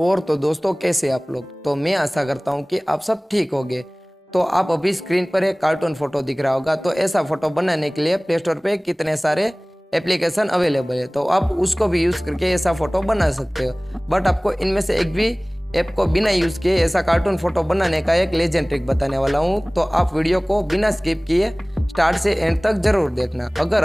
और तो दोस्तों, कैसे आप लोग? तो मैं आशा करता हूँ कि आप सब ठीक होंगे। तो आप अभी स्क्रीन पर एक कार्टून फ़ोटो दिख रहा होगा तो ऐसा फ़ोटो बनाने के लिए प्ले स्टोर पर कितने सारे एप्लीकेशन अवेलेबल है। तो आप उसको भी यूज़ करके ऐसा फ़ोटो बना सकते हो। बट आपको इनमें से एक भी ऐप को बिना यूज़ किए ऐसा कार्टून फ़ोटो बनाने का एक लेजेंड ट्रिक बताने वाला हूँ। तो आप वीडियो को बिना स्किप किए स्टार्ट से एंड तक ज़रूर देखना। अगर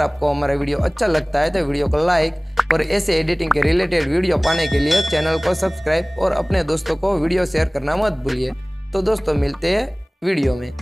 आपको हमारा वीडियो अच्छा लगता है तो वीडियो को लाइक और ऐसे एडिटिंग के रिलेटेड वीडियो पाने के लिए चैनल को सब्सक्राइब और अपने दोस्तों को वीडियो शेयर करना मत भूलिए। तो दोस्तों, मिलते हैं वीडियो में।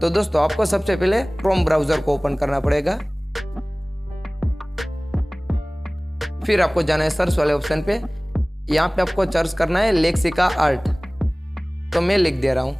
तो दोस्तों, आपको सबसे पहले क्रोम ब्राउज़र को ओपन करना पड़ेगा। फिर आपको जाना है सर्च वाले ऑप्शन पे। यहाँ पे आपको सर्च करना है लेक्सिका आर्ट तो मैं लिख दे रहा हूँ।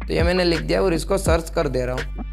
तो ये मैंने लिख दिया और इसको सर्च कर दे रहा हूँ।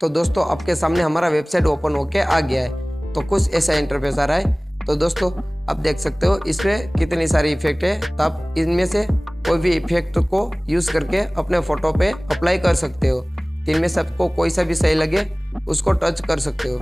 तो दोस्तों, आपके सामने हमारा वेबसाइट ओपन होके आ गया है। तो कुछ ऐसा इंटरफेस आ रहा है। तो दोस्तों, आप देख सकते हो, इसमें कितनी सारी इफ़ेक्ट है। तो आप इनमें से कोई भी इफ़ेक्ट को यूज़ करके अपने फ़ोटो पे अप्लाई कर सकते हो। इनमें से आपको कोई सा भी सही लगे, उसको टच कर सकते हो।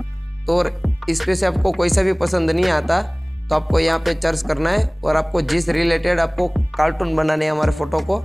तो और इसमें से आपको कोई सा भी पसंद नहीं आता तो आपको यहाँ पे चर्च करना है और आपको जिस रिलेटेड आपको कार्टून बनाने है हमारे फ़ोटो को,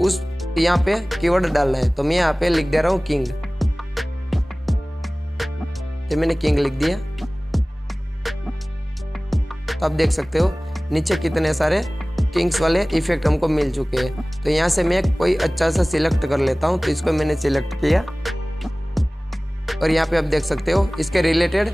उस यहाँ पे कीवर्ड डालना है। तो मैं यहाँ पे लिख दे रहा हूँ किंग तो मैंने किंग लिख दिया। तो आप देख सकते हो, नीचे कितने सारे किंग्स वाले इफ़ेक्ट हमको मिल चुके हैं। तो यहाँ से मैं कोई अच्छा सा सिलेक्ट कर लेता हूँ तो इसको मैंने सिलेक्ट किया। और यहाँ पे आप देख सकते हो, इसके रिलेटेड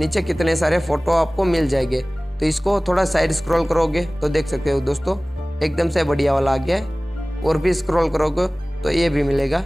नीचे कितने सारे फ़ोटो आपको मिल जाएँगे। तो इसको थोड़ा साइड स्क्रॉल करोगे तो देख सकते हो दोस्तों, एकदम से बढ़िया वाला आ गया है। और भी स्क्रॉल करोगे तो ये भी मिलेगा।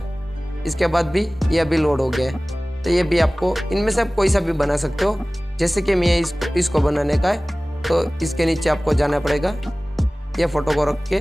इसके बाद भी ये अभी लोड हो गया है। तो ये भी आपको, इनमें से आप कोई सा भी बना सकते हो। जैसे कि मैं इसको इसको बनाने का है तो इसके नीचे आपको जाना पड़ेगा। ये फ़ोटो को रख के।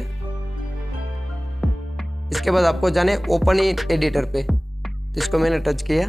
इसके बाद आपको जाने ओपन एडिटर पे। तो इसको मैंने टच किया।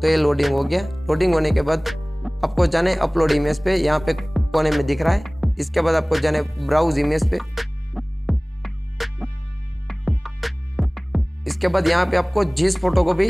तो ये लोडिंग हो गया। लोडिंग होने के बाद आपको जाने अपलोड इमेज पे। यहाँ पे कोने में दिख रहा है। इसके बाद आपको जाने ब्राउज इमेज पे। इसके बाद यहाँ पे आपको जिस फ़ोटो को भी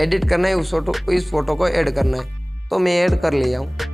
एडिट करना है, उस फ़ोटो इस फ़ोटो को ऐड करना है। तो मैं ऐड कर लिया हूँ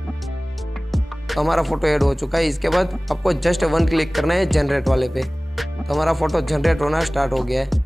तो हमारा फ़ोटो ऐड हो चुका है, इसके बाद आपको जस्ट वन क्लिक करना है जनरेट वाले पे। तो हमारा फ़ोटो जनरेट होना स्टार्ट हो गया है।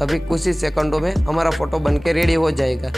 अभी कुछ ही सेकंडों में हमारा फ़ोटो बन के रेडी हो जाएगा।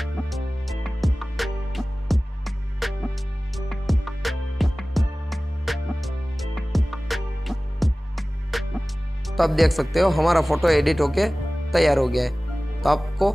तो आप देख सकते हो हमारा फ़ोटो एडिट होके तैयार हो गया है। तो आपको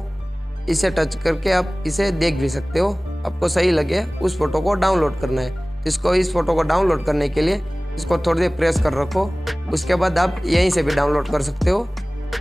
इसे टच करके आप इसे देख भी सकते हो। आपको सही लगे, उस फ़ोटो को डाउनलोड करना है। इसको इस फ़ोटो को डाउनलोड करने के लिए इसको थोड़ी देर प्रेस कर रखो। उसके बाद आप यहीं से भी डाउनलोड कर सकते हो।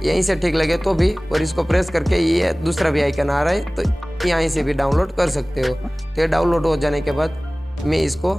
यहीं से ठीक लगे तो भी और इसको प्रेस करके ये दूसरा भी आइकन आ रहा है तो यहीं से भी डाउनलोड कर सकते हो। तो ये डाउनलोड हो जाने के बाद मैं इसको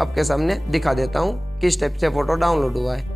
आपके सामने दिखा देता हूँ किस टाइप से फ़ोटो डाउनलोड हुआ है।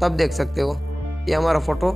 तब देख सकते हो, ये हमारा फ़ोटो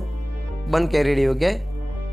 बन के रेडी हो गया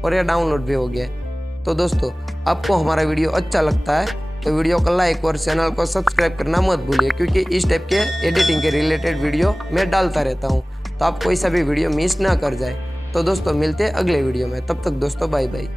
और ये डाउनलोड भी हो गया तो दोस्तों, आपको हमारा वीडियो अच्छा लगता है तो वीडियो को लाइक और चैनल को सब्सक्राइब करना मत भूलिए, क्योंकि इस टाइप के एडिटिंग के रिलेटेड वीडियो मैं डालता रहता हूँ। तो आप कोई सा भी वीडियो मिस ना कर जाए। तो दोस्तों, मिलते हैं अगले वीडियो में। तब तक दोस्तों बाय बाय